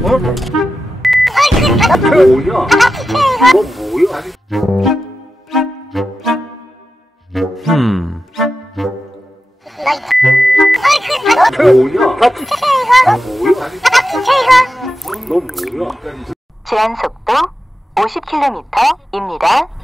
뭐야? 너 뭐야? 음. 뭐야? 뭐야? 너 뭐야? 제한 속도 50km입니다.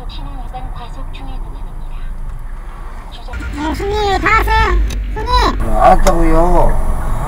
신호위반 과속 중해 구간입니다. 네, 손님 다 왔어요. 손님. 알았다고요.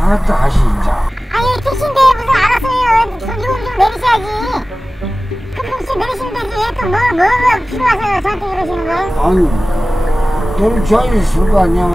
알았다 하시 진짜. 아니 택시인데 무슨 알았어요. 좀 좀 내리셔야지. 급급시 내리시면 되지. 또 뭐, 뭐가 필요하세요? 저한테 그러시는 거예요? 아니, 너를 좋아할 있을 거 아니야.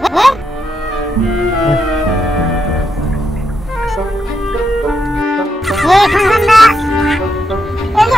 네, 감사합니다. 여기요.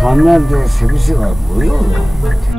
전날도 서비스가 뭐요?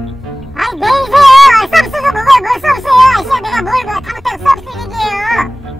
아, 뭐가 뭐 서비스예요? 아시아 내가 뭘뭐 잘못해서 서비스 얘기해요.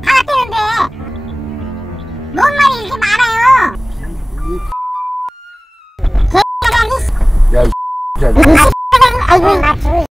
다 같대는데. 뭔 말이 이렇게 많아요? 개가다니. 야, 이 아, 아이고 맞죠.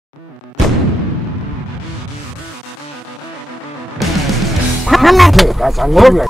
한마 나. 장모야.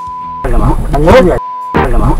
알라마.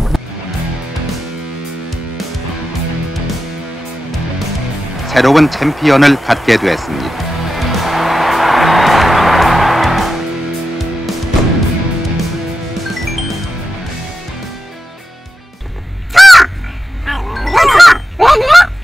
새로운 챔피언을 갖게 됐습니다.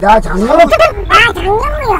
나 장모. 아 장정구요.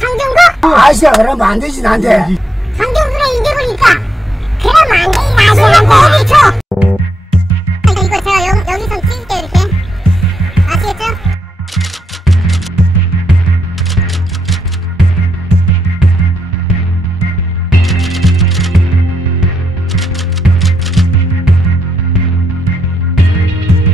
장정구? 아시아 그러면 안 되지 나한테. 장정구를 잊어버리니까 그러면 안 되지 어디 쳐. 이거 이거 제가 여, 여기서 찍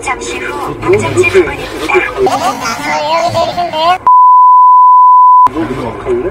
잠시 후 목적지. 여기 내리시면 돼요. 너 이거 할래?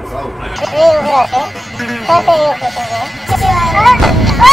왜왜 욕하신 거예요? 어?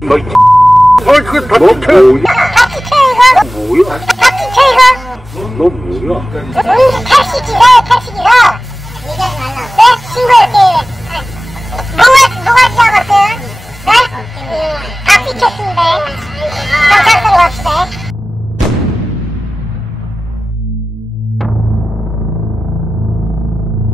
너 이. 어, 그거 다너 뭐야? 뭐야? 택시 이거? 너 뭐야? 우리 택시기가 택시기가